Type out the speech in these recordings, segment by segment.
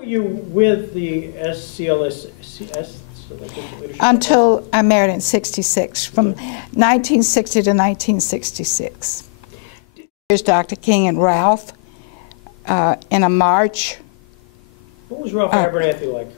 Were you with the SCLC, CS? Until I married in 66, from 1960 to 1966. Here's Dr. King and Ralph uh, in a march. What was Ralph Uh, Abernathy like?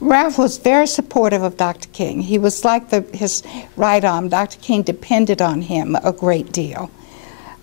Ralph was very supportive of Dr. King. He was like the, his right arm. Dr. King depended on him a great deal.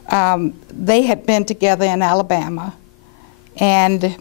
Um, they had been together in Alabama, and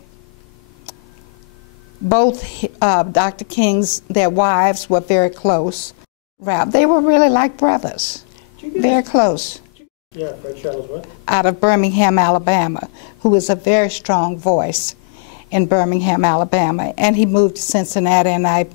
both uh, Dr. King's, their wives were very close. They were really like brothers, very close. Yeah, out of Birmingham, Alabama, who was a very strong voice in Birmingham, Alabama. And he moved to Cincinnati, and I,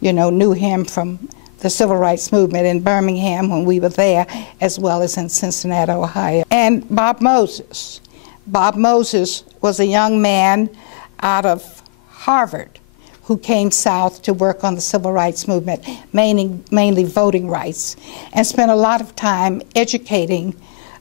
you know, knew him from the civil rights movement in Birmingham when we were there, as well as in Cincinnati, Ohio. And Bob Moses. Bob Moses was a young man out of Harvard who came south to work on the civil rights movement, mainly, mainly voting rights, and spent a lot of time educating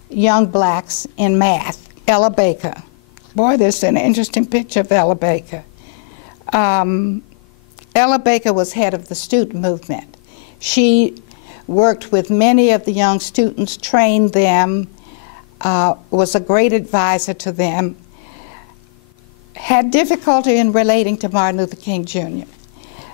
young blacks in math. Ella Baker. Boy, there's an interesting picture of Ella Baker. Um, Ella Baker was head of the student movement. She worked with many of the young students, trained them, uh, was a great advisor to them, had difficulty in relating to Martin Luther King Jr.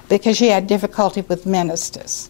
because she had difficulty with ministers.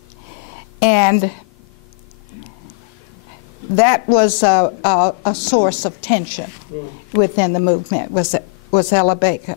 And that was a, a, a source of tension within the movement was, was Ella Baker.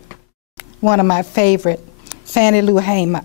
One of my favorite, Fannie Lou Hamer.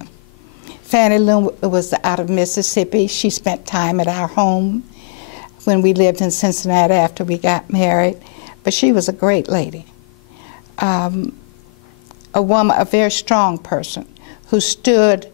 Fannie Lou was out of Mississippi. She spent time at our home when we lived in Cincinnati after we got married. But she was a great lady. Um, a woman, a very strong person who stood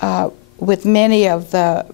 uh, with many of the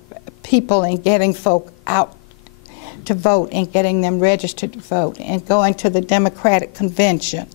people in getting folk out to vote and getting them registered to vote and going to the Democratic Convention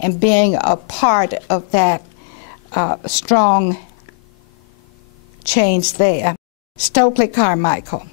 and being a part of that uh, strong change there. Stokely Carmichael.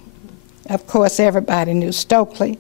Of course, everybody knew Stokely.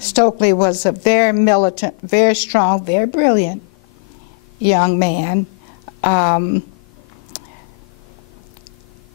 Stokely was a very militant, very strong, very brilliant young man um,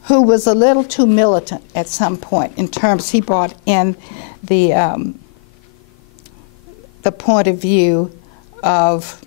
who was a little too militant at some point in terms he brought in the um, the point of view of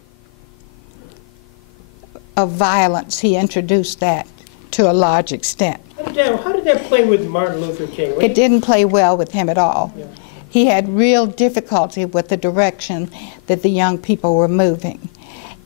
of violence. He introduced that to a large extent. How did that, how did that play with Martin Luther King? It didn't play well with him at all. Yeah. He had real difficulty with the direction that the young people were moving.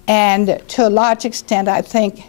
And to a large extent, I think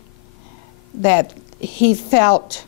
that he felt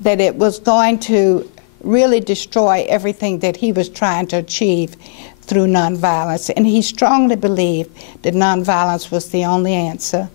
that it was going to really destroy everything that he was trying to achieve through nonviolence. And he strongly believed that nonviolence was the only answer.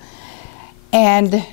And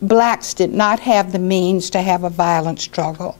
blacks did not have the means to have a violent struggle.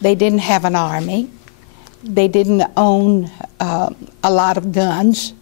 They didn't have an army. They didn't own uh, a lot of guns.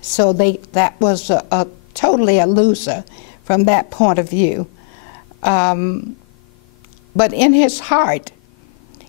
So they, that was a, a totally a loser from that point of view. Um, but in his heart,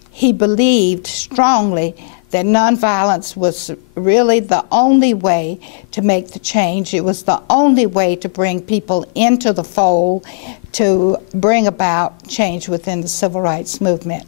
he believed strongly that nonviolence was really the only way to make the change. It was the only way to bring people into the fold to bring about change within the civil rights movement.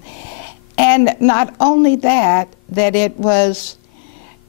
And not only that, that it was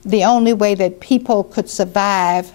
the only way that people could survive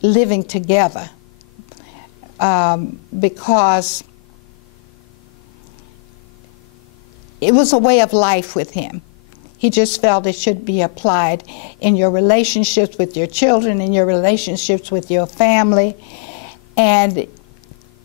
living together. Um, because it was a way of life with him. He just felt it should be applied in your relationships with your children, in your relationships with your family. And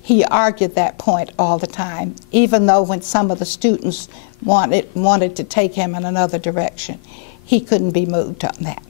he argued that point all the time, even though when some of the students wanted, wanted to take him in another direction, he couldn't be moved on that.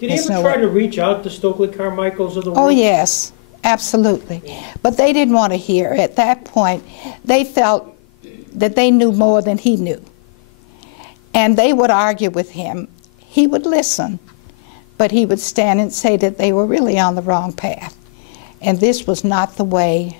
Did he ever no try way. to reach out to Stokely Carmichaels of the world? Oh, yes, absolutely. But they didn't want to hear. At that point, they felt that they knew more than he knew. And they would argue with him. He would listen, but he would stand and say that they were really on the wrong path. And this was not the way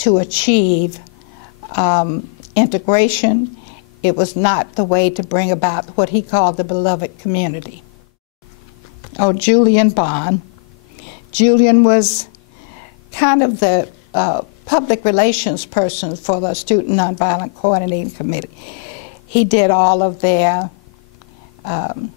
to achieve um, integration. It was not the way to bring about what he called the beloved community. Oh, Julian Bond. Julian was kind of the uh, public relations person for the Student Nonviolent Coordinating Committee. He did all of their um,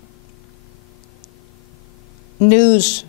news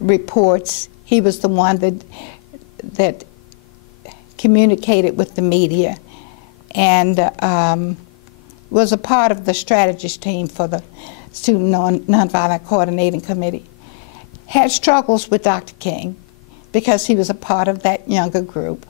reports. He was the one that that communicated with the media and um, was a part of the strategies team for the Student Non- Nonviolent Coordinating Committee. Had struggles with Dr. King because he was a part of that younger group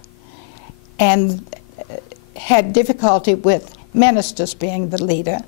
and uh, had difficulty with ministers being the leader.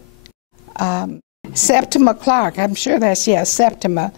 Um, Septima Clark, I'm sure that's, yeah, Septima.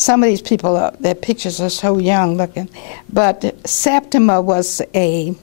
Some of these people, are, their pictures are so young looking. But Septima was a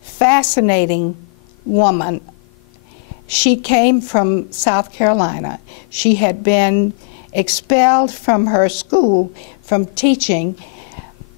fascinating woman. She came from South Carolina. She had been expelled from her school from teaching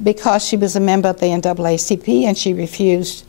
because she was a member of the NAACP and she refused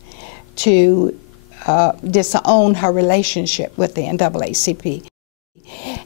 to uh, disown her relationship with the NAACP.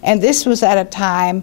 And this was at a time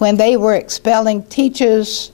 when they were expelling teachers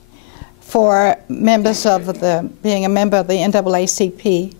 for members of the, being a member of the NAACP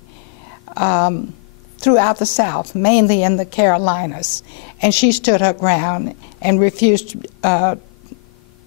um, throughout the South, mainly in the Carolinas. And she stood her ground and refused uh,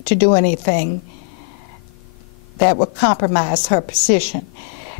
to do anything that would compromise her position.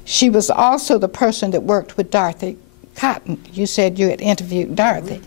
She was also the person that worked with Dorothy Cotton. You said you had interviewed Dorothy.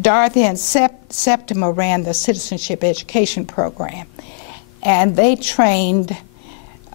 Dorothy and Sept- Septima ran the citizenship education program, and they trained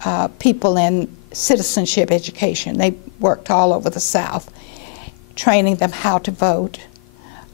uh, people in citizenship education. They worked all over the South, training them how to vote,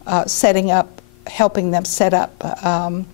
uh, setting up, helping them set up um,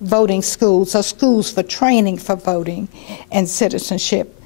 voting schools or schools for training for voting and citizenship.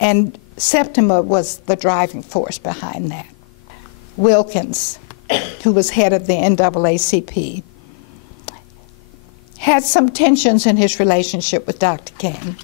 And Septima was the driving force behind that. Wilkins, who was head of the NAACP, had some tensions in his relationship with Dr. King.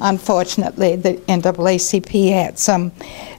Unfortunately, the NAACP had some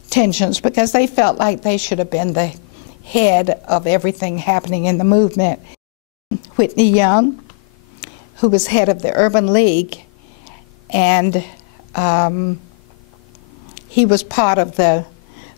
tensions because they felt like they should have been the head of everything happening in the movement. Whitney Young, who was head of the Urban League, and um, he was part of the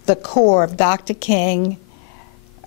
the core of Dr. King,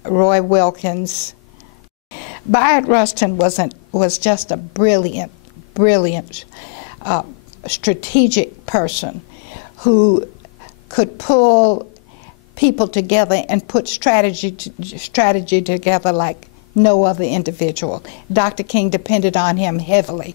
Roy Wilkins. Bayard Rustin wasn't was just a brilliant, brilliant, uh, strategic person who could pull people together and put strategy strategy together like no other individual. Dr. King depended on him heavily.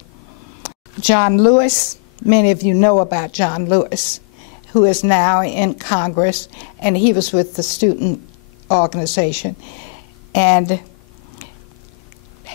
John Lewis, many of you know about John Lewis, who is now in Congress, and he was with the student organization. And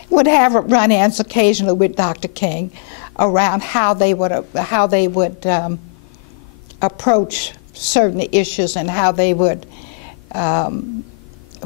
would have run-ins occasionally with Dr. King around how they would how they would um, approach certain issues and how they would um,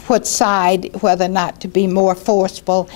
what side, whether or not to be more forceful.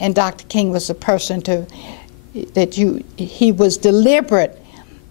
And Dr. King was a person to that you he was deliberate,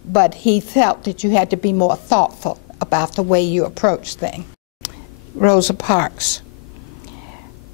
but he felt that you had to be more thoughtful about the way you approach things. Rosa Parks,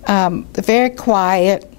um, very quiet,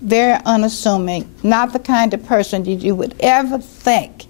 very unassuming, not the kind of person that you would ever think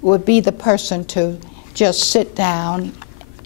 would be the person to just sit down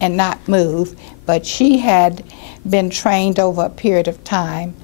and not move, but she had been trained over a period of time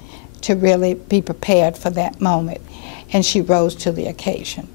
to really be prepared for that moment, and she rose to the occasion.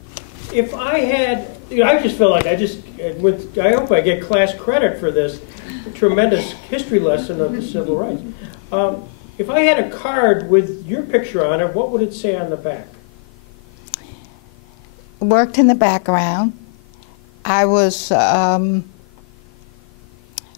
If I had, you know, I just feel like I just, with, I hope I get class credit for this tremendous history lesson of the civil rights. Um, if I had a card with your picture on it, what would it say on the back? Worked in the background. I was um,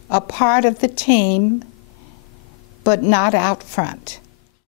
a part of the team, but not out front.